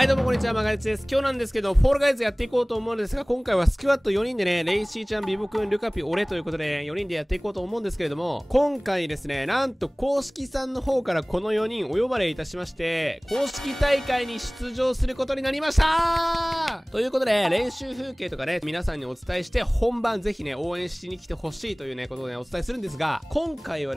はいどうもこんにちは、まがれつです。今日なんですけど、フォールガイズやっていこうと思うんですが、今回はスクワッド4人でね、レイシーちゃん、ビボくん、ルカピ、俺ということで、4人でやっていこうと思うんですけれども、今回ですね、なんと公式さんの方からこの4人お呼ばれいたしまして、公式大会に出場することになりましたということで、練習風景とかね、皆さんにお伝えして、本番ぜひね、応援しに来てほしいというね、ことをね、お伝えするんですが、今回は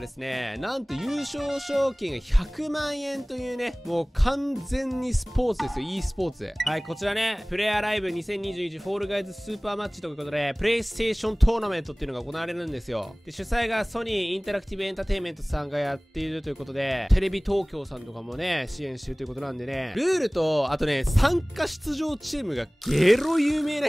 ですね、なんと優勝賞金が100万円というね、もう完全にスポーツですよ、e スポーツ。はい、こちらね、 PLAY ALIVE 2021フォールガイズスーパーマッチということで、プレイステーショントーナメントっていうのが行われるんですよ。で、主催がソニーインタラクティブエンターテインメントさんがやっているということで、テレビ東京さんとかもね、支援してるということなんでね、ルールと、あとね、参加出場チームがゲロ有名な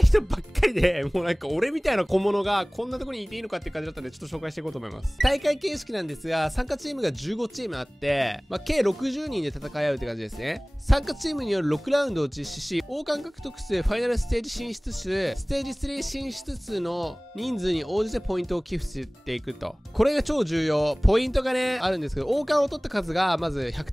人ばっかりで、もうなんか俺みたいな小物がこんなとこにいていいのかっていう感じだったんで、ちょっと紹介していこうと思います。大会形式なんですが、参加チームが15チームあって、まあ、計60人で戦い合うって感じですね。参加チームによる6ラウンドを実施し、王冠獲得数、ファイナルステージ進出数、ステージ3進出数の人数に応じてポイントを寄付していくと。これが超重要。ポイントがね、あるんですけど、王冠を取った数がまず100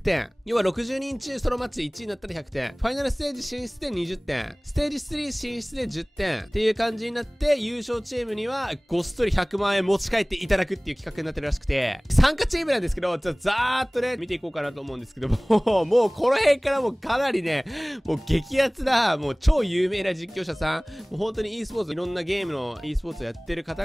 点。要は60人中そのマッチ1位になったら100点。ファイナルステージ進出で20点。ステージ3進出で10点。っていう感じになって、優勝チームにはごっそり100万円持ち帰っていただくっていう企画になってるらしくて、参加チームなんですけど、じゃざーっとね、見ていこうかなと思うんですけども、もうこの辺からもうかなりね、もう激アツな、もう超有名な実況者さん、もう本当に e スポーツ、いろんなゲームの e スポーツをやってる方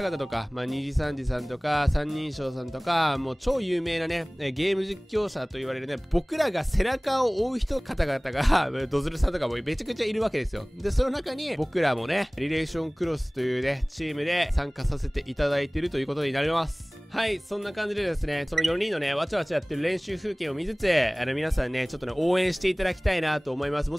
々とか、まあ、2次3次さんとか、三人称さんとか、もう超有名なね、ゲーム実況者と言われるね、僕らが背中を追う人方々が、ドズルさんとかもめちゃくちゃいるわけですよ。で、その中に僕らもね、リレーションクロスというね、チームで参加させていただいているということになります。はい、そんな感じでですね、その4人のね、わちゃわちゃやってる練習風景を見つつ、あの皆さんね、ちょっとね、応援していただきたいなと思います。も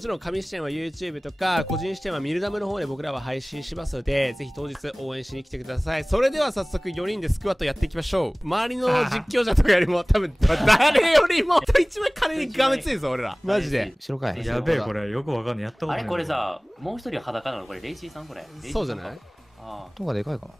ちろん、紙視点は YouTube とか、個人視点はミルダムの方で僕らは配信しますので、ぜひ当日応援しに来てください。それでは早速4人でスクワットやっていきましょう。周りの実況者とかよりも、多分、誰よりも、一番金にがめついぞ、俺ら。マジで。後ろかい。やべえ、これ、よくわかんない。やったことない。あれ、これさ、もう一人裸なの？これ、レイシーさんこれ？そうじゃない？ああ。とがでかいかな？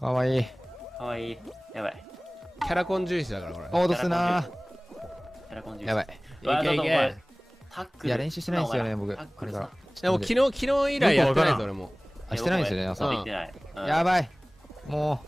かわいい。かわいい。やばい。キャラコン重視だからこれ。落とすなキャラコン重視。やばい。いけいけ。いや、練習してないんですよね、僕。これから。でも昨日、昨日以来やってないぞ、俺も。あ、してないんですよね、朝。やばい。も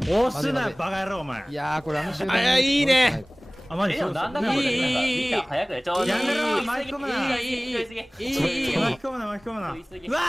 う。押すな、バカ野郎、お前。いやー、これあの集団。あ、いいね。あ、マジでなんだかいい、いい、いい。早くちょうどいい。やめろ、巻き込むな。いい、いい、いい。巻き込むな、巻き込むな。うわ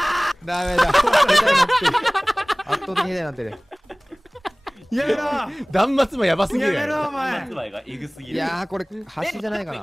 ダメだ。圧倒的になってる。やめろ。断末魔やばすぎるやめろお前。いやーこれ橋じゃないかな。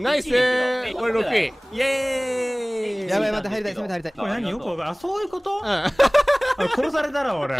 ナイス。ー俺6位。イエーイ。やばいまた入りたい攻めて入りたい。これ何よ。くわかあそういうこと？殺されたら俺。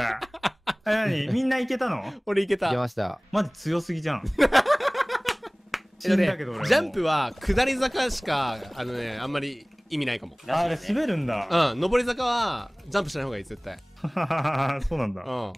何？みんないけたの？俺いけた。いけました。マジ強すぎじゃん。死んだけど俺ジャンプは下り坂しかあのねあんまり意味ないかも。あれ滑るんだ。うん。上り坂はジャンプしない方がいい絶対 そうなんだ。うん。う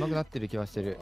まくなってる気はしてる。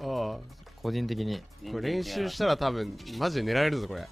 個人的に。これ練習したら多分マジで狙えるぞこれ。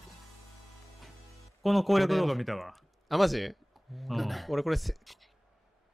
この攻略動画見たわ。あマジ、うん、俺これせ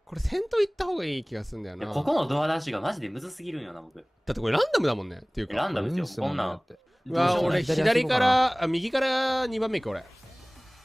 これ先頭行った方がいい気がするんだよな。ここのドアダッシュがマジでむずすぎるんよな僕。だってこれランダムだもんねっていうか。ランダムですよこんなん。うわ俺左からあ右から2番目いく俺。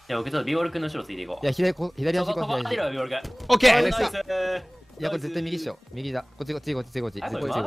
じゃあ僕ちょっとビオル君の後ろついていこう。いや左左足こ左足オッケーいやこれ絶対右っしょ。右だ。こっちこっちこっちこっちこっち。これあ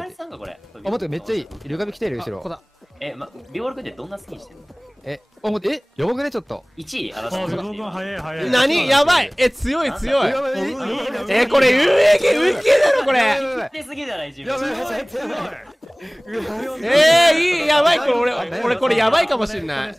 待ってめっちゃいい。ルカビ来てる後ろ。えまビオル君ってどんなスキンしてるの？えあ待ってえやばくねちょっと。1位あってます。早い何？やばい。え強い強い。えこれ運営系運営系だろこれ。えー、いいやばいこれ俺俺これやばいかもしれない。い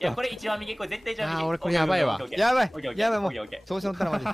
やこれ一番右これ絶対じゃあ俺これやばいわ。やばいやばいもう調子乗ったらマジ。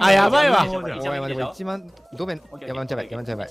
あやばいわ。お前でも一番ドベンやばんちゃやばいやばんちゃやばい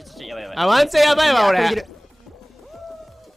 あワンチャンやばいわ俺。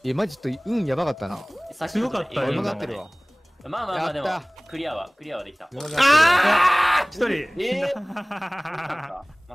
えマジと運やばかったな。強かったよ。うまかってるわまあまあまあでもクリアはクリアはできた。ああ一人。え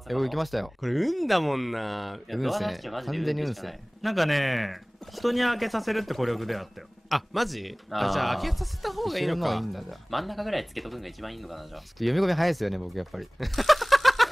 え行きましたよ。これ運だもんな。運っすね完全に運っすねなんかね人に開けさせるって攻略であったよ。あマジ？あ。じゃあ開けさせた方がいいのか。真ん中ぐらいつけとくのが一番いいのかなじゃあ。読み込み早いですよね僕やっぱり。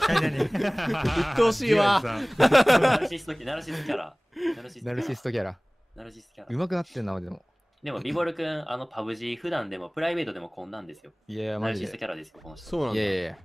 鬱陶 しいわ。ナルシストキャラ。ナルシストキャラ。ナルシストキャラ。ナルシストキャラ。うまくなってんなでもでも、ビボル君、あの、パブ G、普段でも、プライベートでもこんなんですよ。いや、ナルシストマジで。キャラですよ、この人。そうなんだ。いやいやいや、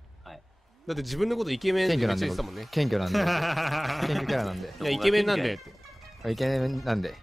だって自分のことイケメンって言ってたもんね。謙虚なんで。謙虚キャラなんで。いや、イケメンなんでって。イケメンなんで。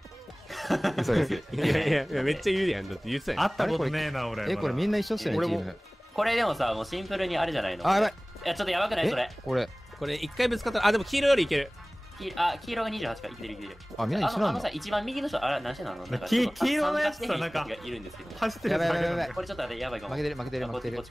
嘘です。いやいやいや、めっちゃ言うやん。だって言ってたやん。会ったことねえな、俺。え、これみんな一緒っすよね、俺もチーム。これでもさ、もうシンプルにあれじゃないの？あ、やばい。いや、ちょっとやばくない？それ。これ。これ一回ぶつかったら、あ、でも黄色よりいける。きあ、黄色が28か、いけてるいけてる。あ、みんな一緒な。あのさ、一番右の人、あれ、何してなの黄色のやつさなんかいるんですけど。走ってるやつ。これちょっとあれ、やばいかも。負けてる負けてる負けてる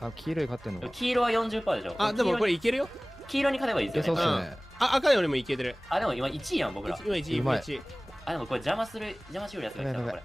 あ、黄色い勝ってんのか。黄色は40%でしょ。あ、でもこれ黄色にいけるよ。黄色に勝てばいいですよね。そうっすね。あ、赤よりもいけてる。あ、でも今1位やん、僕ら。今1位、今うまい1位。あ、でもこれ邪魔する、邪魔しよるやつが来たやばいこれ。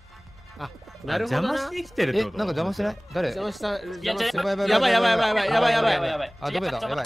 なるほどな。邪魔してきてるってえ、こと？なんか邪魔してない？誰？邪魔した。いや邪魔したやばいやばいやばいやばいやばいやばいやばいやばい。やばい。あ、ダメだ。やば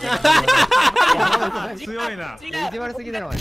い。強いな。意地悪すぎだろ、こ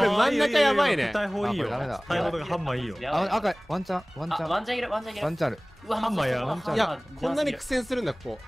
れ真ん中やばいね大砲いいよ。ダメだ大砲とかハンマーいいよ。やばいあ、赤い。ワンチャン、ワンチあ、ャン。ワンチャンいる、ワンチャンいる。ワンチャンある。うわ、ハンマーやまずそういやハンマー、こんなに苦邪戦するんだ、ここ。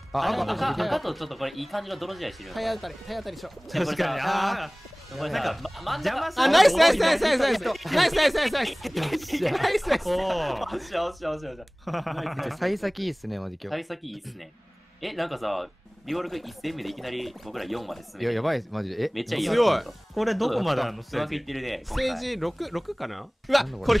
あ、赤、赤。とちょっとこれいい感じの泥試合してるよ。体当たり、体当たりしろ。でもこれ確かに。さあこれなんか、ま邪魔すあ、ナイスナイスナイスナイスナイスナイスナイスナイスナイスナイスナイスナイスあ。おお。しゃおっしゃおっしゃおっしゃ。幸先いいっすね、マジ今日。幸先いいっすね。え、なんかさ、ビオル君1戦目でいきなり僕ら4まで進めいや、ばいマジで。え、めっちゃいいよ。強いこれどこまであるのうまくいってるね。ステージ 6, 6かな？うわこれ？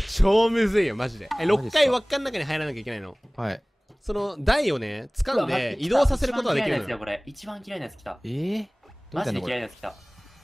超むずいよマジでえ6マジっすか？回輪っかの中に入らなきゃいけないの？はい。その台をね掴んで移動させることができるのよ一番嫌いなやつよこれ一番嫌いなやつ来た。えー？どうマジで嫌いなやつ来た。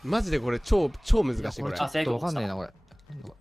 マジでこれ超超難しいこれこれちょっとわかんないな、これ。こ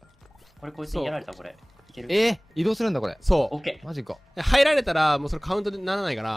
これこいつにやられたこれ。いける？れえ？ー移動するんだ、これ。そオッケー。マジか。う入られたらもうそれカウントでならないから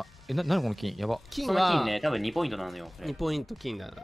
あー、え、な、なにこの金？やば。金その金はね、多分2ポイントなのよ。これ2ポイント金だな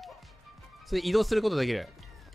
それ移動することできる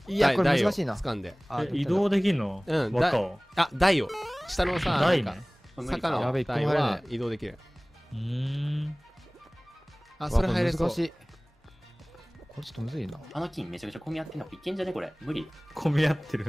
いや、これ台難しいな。掴んで移動できんの？うん輪っかを。あ台を下のさ台ね坂の台は移動できるうーん。あそれ入れそう難しい。これちょっとむずいな。あの金めちゃくちゃ混み合ってんのいけんじゃねこれ。無理。混み合ってる？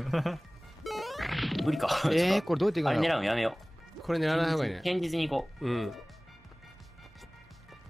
無理か。えー、これどうやっていくあれの狙うのやめよこれ狙わない方がいいね堅実に行こうんう。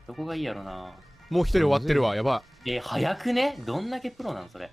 どこがいいやろな。もう一人終わってるわやばえー、早くね？どんだけプロなんそれ。い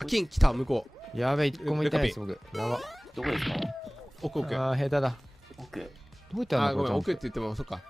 あ金来た向こうやべえ、一個もいってないです、僕。やば。どこですか？奥奥あー、下手だ。ど奥。うやってやあるのこれごめん奥って言ってもそっか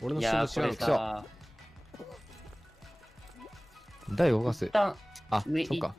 俺のい仕事違うの台動かす一。旦あ、上そっか。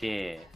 で、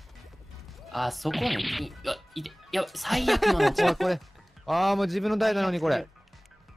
あ、そこに、いや、いや、最悪なの。おい、これ。あー、もう自分の台なのに、これ。。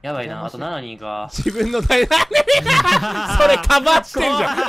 やばいな、あと7人か。自分の台なんで それカバーしてんじゃんいや、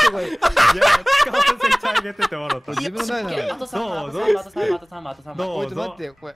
使わせてあげてて笑った。自分の台なのにあ。と3番、あとどう3番、あと3番、あと3番、あと3番。どう？こいつ待って、これ。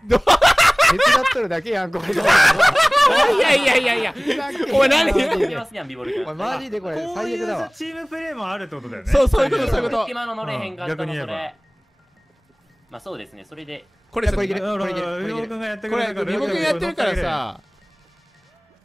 手伝っとるだけやん、これ。いやいやいやいやおい何いけますやん、ビボル君。おい、マジでこれ、こういう最悪だわ。チームプレーもあるってことだよね。そうそういうことそういうこと今の乗れへんかったの、それ。まあそうですね、それで。これさこれいけるこれいけるほらリボ君がやってくこれれたから。リボ君やってるからさ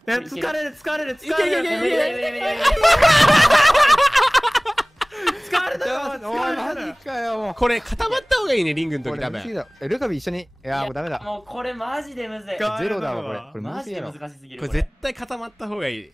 疲れる、疲れる、疲いけるいけるいけるれる。無理無理無理無理無理疲れたよ、マジかよ、もう。これ固まった方がいいねリングのこ時多分ルカビ一緒に？いやー、もうダメだ。もうこれマジでむずい。がゼロだわ、これ。これマジで。難しすぎる。これ絶対固まった方がいい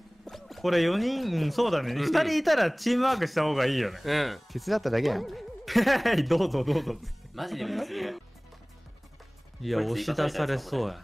これ4人、うん、そうだね。うん2人いたらチームワークした方がいいよね。うん手伝っただけやん。はい、どうぞどうぞ。マジでむずすぎる。いや押し出されそうや。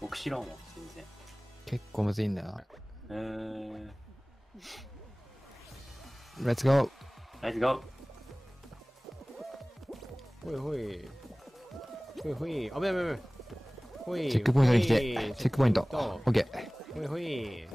僕知らんわ、全然。結構むずいんだよな。うーん。Let's go! Let's ほいほい。ほいほい。ないないほい。チェックポイントに来て、チェックポイント。オッケー。ほいほい。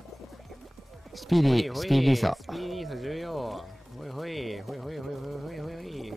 スピーディー、スピーディーさ。スピーディーさ重要。ほいほい、ほいほいほいほいほいほいほい。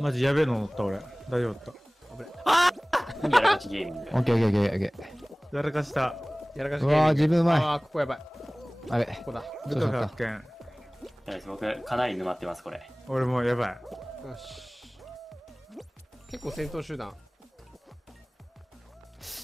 マジやべえの乗った俺。大丈夫だった。ない。あやらかしゲーム。オッケーオッケーオッケーオッケー。やらかした。やらかした。うわ自分前。ああ、ここやばい。あれ。ここだ。武藤発見。ナイス僕、かなり沼ってます、これ。俺もうやばい。よし。結構戦闘集団。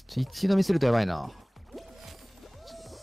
ちょ一度見するとやばいな。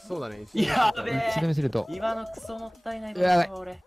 そうだね。やべ一度え見すると。今のクソもったいないやばい。俺。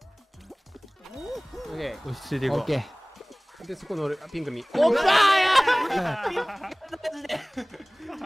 オッケ落ち着いていこう。OK。ー。でそこの俺あピンク見。おっぱー。や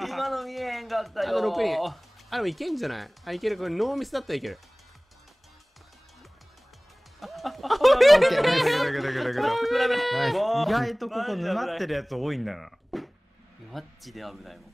今の見えへんかったあと六人。よあでもいけんじゃない？あいける。これノーミスだったらいける意外とここ沼ってるやつ多いんだなマジで危ないも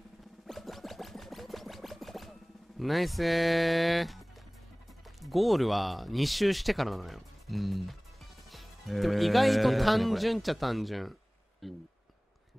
んナイスゴールは2周してからなのようんでも意外と単純っちゃ単純うん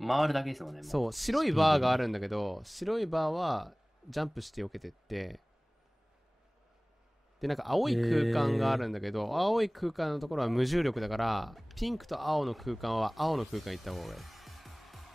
回るだけですもんねそう白いバーがあるんだけど白いバーはジャンプして避けてってでなんか青い空間があるんだけど、青い空間のところは無重力だからピンクと青の空間は青の空間行った方がいい。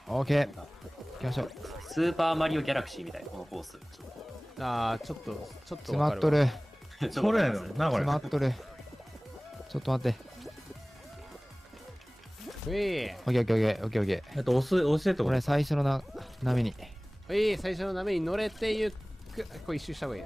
オッケー。行きましょう。スーパーマリオギャラクシーみたいこのコース。あーちょっとちょっと詰まっとる。ちょっとそれやのなこれ詰まっとる。ちょっと待って。オッケーオッケーオッケーオッケーオッケえっと押す押してとーこれ最初のな波に。うい最初の波に乗れてゆく。これ一周した方がいい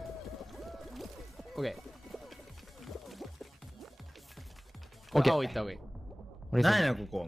オッケーオッケー。青行った方がいい。俺何やここ。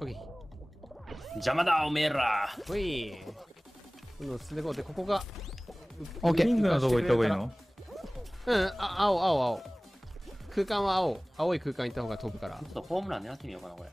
オッケー。邪魔だおめえら。ほい。どんどん進んでいこう。でここがオッケー。ピンクのとこ行った方がいいの？うんあ青青青。空間は青。青い空間行った方が飛ぶから。ちょっとホームラン狙ってみようかなこれ。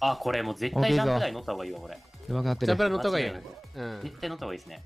あこれもう絶対ジャンプ台乗った方がいいわこれ。うまくなってる。ジャンプ台乗った方がいいようん。絶対乗った方がいいですね。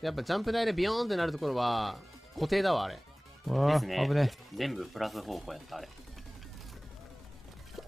やっぱジャンプ台でビヨーンってなるところは固定だわあれ。ですね。危ね全部プラス方向やったあれ。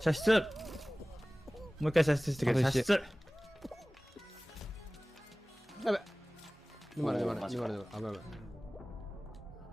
射出。もう一回射出してくれ射出やべ。沼る沼るおーマジか。沼る沼る危ない。危ない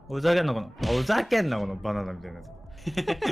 ふざけんなこの。あふざけんなこのバナナみたいなや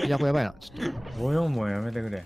え いやこれやばいな。ちょっつボヨンボヨンやめてくれ。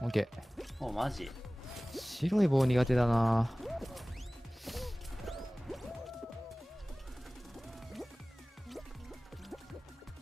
とオッケもうマジ。ー白い棒苦手だな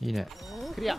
いいね。クリア。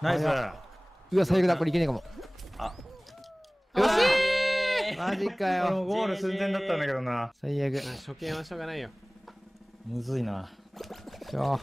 ナイス。あうわ最悪だ。これいけねえかも。あ。よしえマジかよ。もゴール寸前だったんだけどな。最悪。まあ初見はしょうがないよ。むずいな。しょ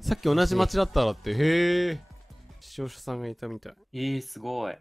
さっき同じ町だったらってへえ視聴者さんがいたみたい。えー、すごい。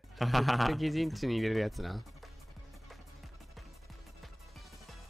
敵陣地に入れるやつな。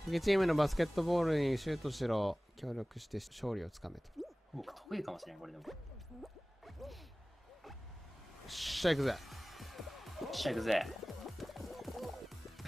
敵チームのバスケットボールにシュートしろ。協力して勝利をつかめと僕得意かもしれんこれでも。よよっしゃ行くぜ。っしゃ行くぜ。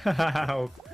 ちょっと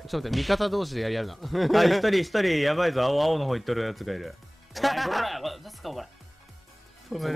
待って味方同士でやりやるな。あ一人一人やばいぞ。青青の方行っとるやつがいる。お前こら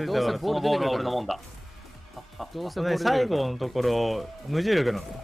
どうせボール出てくる俺のもんだ。はっはどうせこれボール出てくるから。最後のところ無重力なの？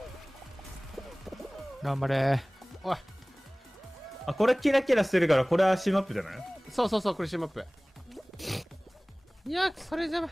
頑張れ。あこれキラキラしてるからこれはシマップじゃない？そうそうそうこれシーマップいやそれじゃ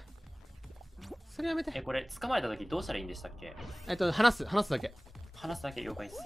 それやめて。えこれ捕まえた時どうしたらいいんでしたっけ？えっと話す話すだけ。話すだけ？了解です。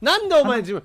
なんでお前自分。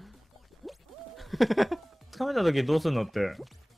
掴めた時どうすんのって。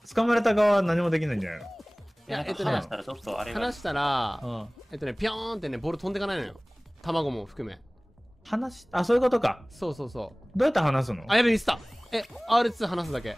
掴まれた側は何もできないんじゃないいやえっとね話したらちょっとあれが。話したらのえっとねピョーンってねボール飛んでかないのよ。卵も含め。話しあそういうことか。そうそうそう。どうやって話すの？あやべミスった。え R2 話すだけ。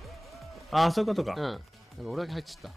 あそういうことか。うん。なんか俺だけ入っちゃっ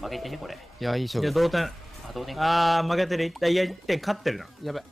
負けてねこれ。いやいい勝負。じゃあ同点。あ同点か。あー負けてる。いやいや1点勝ってるな。たやべ。こ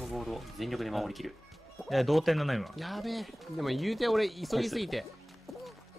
のボールを全力で守りきる。いや同点だな今やべえ。でも言うて俺急ぎすぎて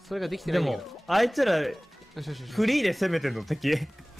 それができてでないんだけもあいつらどよしよしよし。フリーで攻めてんの敵？い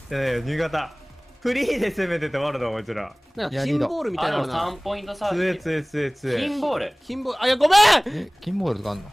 やいや新潟。フリーで攻めてて悪だこいつら。なんか金ボールみたいなのな。3ポイント差強え強え強え強え金ボー。ル金ボール。あいやごめん。え金ボールとかあんの？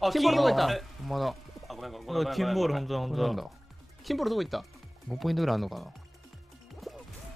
あ金ボール。た金ほんまだ。あごめんごめんごめんごめん金ボール本よ当だ本これなんボールどこ行った？5ポイントぐらいあんのか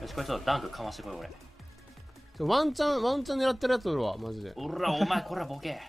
な？しこれちょっとダンクかましてこい俺。ちょワンチャンワンチャン狙ってるやつおるわマジで。おらお前こらボケ。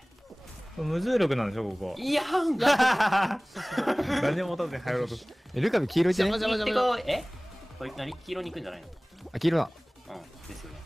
無重力なんでしょここ。いやん 何も持たずに入ろうとしてえルカビ黄色いってね邪魔え？これ何？黄色に行くんじゃないの？あ黄色だ。うんですよね。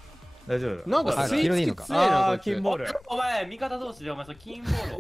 大丈夫だ。なんかあスイーツキ黄色でいいのか。金ボール。お前味方同士でお前その金ボールを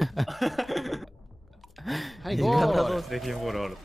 はいゴール。同士で金ボールある。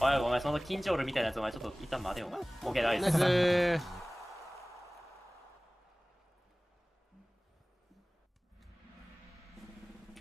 おいお前その緊張ルみたいなやつお前ちょっと一旦待てよ。お前オッケーナイナイス。ス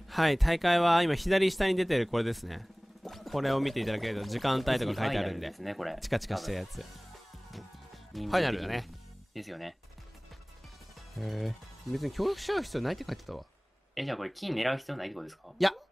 はい大会は今左下に出てるこれですね。これを見ていただけると時間帯とか書いてあるんで。ですねこれ。チカチカしてるやつ。フファイナルだね。ですよね。へ別に協力し合う必要ないって書いてたわ。えじゃあこれ金狙う必要ないってことですか？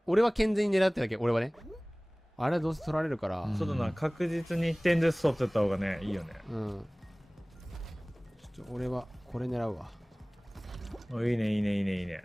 俺は健全に狙ってるだけ俺はねあれはどうせ取られるからうんそうだな、確実に1点ずつ取ってった方がね、いいよね。うん、ちょっと俺はこれ狙うわおいいね、いいね、いいね、いいね。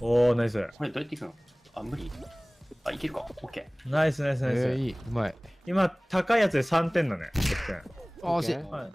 おー、ナイス。これどうやっていくの？あ、無理？あ、いけるか？オッケナイス、ナイス、ナイス。えー、いいうまい今、高いやつで3点だね。あ惜しいはいー。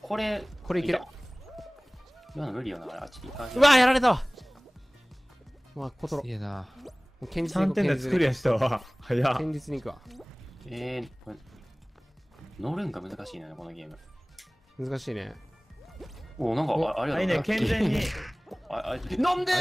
これ、これいけるた今の無理よな、あれあっちに行かんうわやられたわまあコトロすげえなもう堅実に3行く点で作りやしたわ。早っ。堅実にいくわえー、これ、乗るんが難しいのよ、このゲーム。難しいねおなんか、おああれあいいね、健全に。ああなんで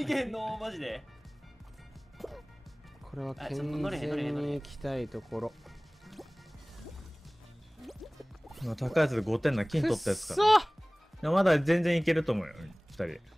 いけんのマジで。これは健全に行きたいところ今高いやつで5点な金取ったやつくっそか。いやまだ全然いけると思うよ、2人。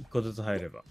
1個ずつ入れば。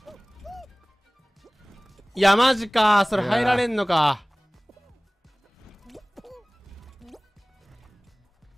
いやマジか。それ入られんのか。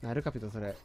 なるかピとそれ。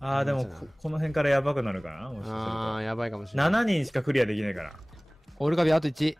あー、でもこ、この辺からやばくなるかな。もしかすると。あーやばいかもしれない。7人しかクリアできないから。オールカビあと1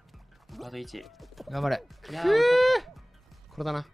あと1。い頑張れ。やこれだな。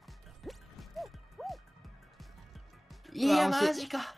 ー、いや、マジか。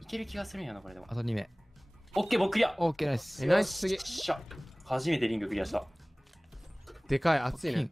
いける気がするんやな、これでも。あと2名オッケー、僕クリア。オーケーナイスえナイスすぎよっしゃ。初めてリングクリアした。でかい熱いね金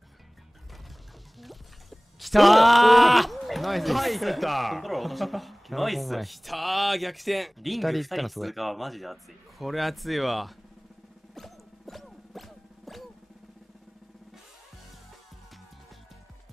きたーナイスですはい、来コンた。ナイス。きたー逆転リング2二人いった人のすごい通過はマジで熱い。これ熱いわ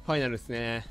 ファイナルですね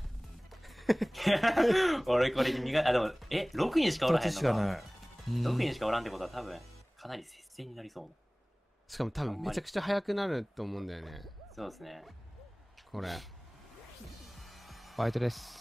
俺これ苦い。あ、でも、え、6人しかおこらへんのか。っちしかない。うん6人しかおらんってことは多分、かなり接戦になりそうな。しかも多分めちゃくちゃ速くなると思うんだよねそうですね。これバイトです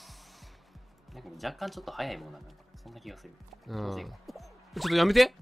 なんか若干ちょっと早いもんな。なんかそんな気がする。うんちょっとやめて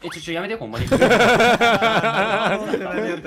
え、ちょ、ちょ、やめて、ほんまに。い何や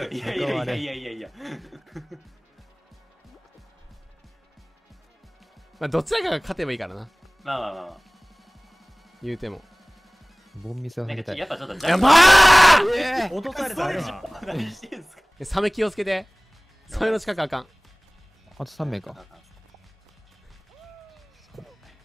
いやいやいやいやいや。まあどちらかが勝てばいいからなまあまあまあま言うてもボンミスをあ。なんか下げたいやっぱちょっとやばえ落とされた今。サメ気をつけてサメの近くあかん。あと3名か。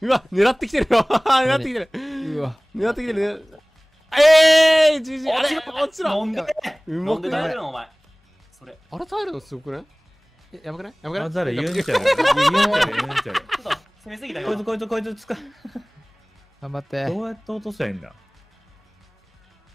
うわ狙ってきてるよ。狙ってきてる。うわ。狙ってきてるええー、じじあれ落ちろ。んで。うまくない？お前。それ。あれ耐えるのすごくない？えやばくない？やばくない？あざる、言うんちゃう。言うんちゃう、言うんちゃう。攻めすぎたよ。こいつ、こいつ、こいつ、つか。頑張って。どうやって落としたいんだ？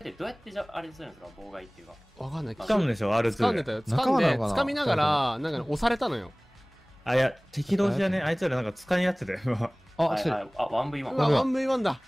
でどうやってじゃあれするんですか？妨害っていうか。わかんない掴むんでしょ ?R2 で。掴んでたよ仲掴んで掴みながらなんかね押されたのよあ、いや、敵同士だね。あいつらなんか掴み合ってたよ。今あそれはいはい。あ、1V1。うわうわ 1v1 だ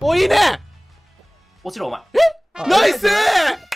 おいいね落ちろお前。ナイス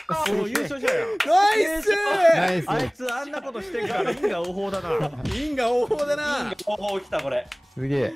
あもう優勝したよ。ナイスナイスあいつあんなことしてるから、因果応報だな。因果応報だなおお、来たこれ。すげえ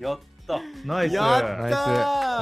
やった。ナイス。やったナイス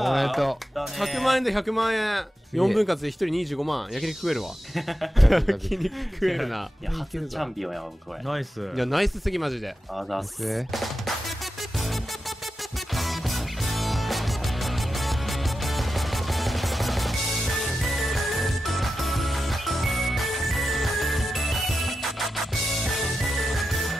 おめでとだね100万円で100万円すげえ4分割で1人25万焼肉食えるわう焼肉食えるないや、初チャンピオンやわ、僕これ。ナイス。いやナイスすぎマジであざっす。ス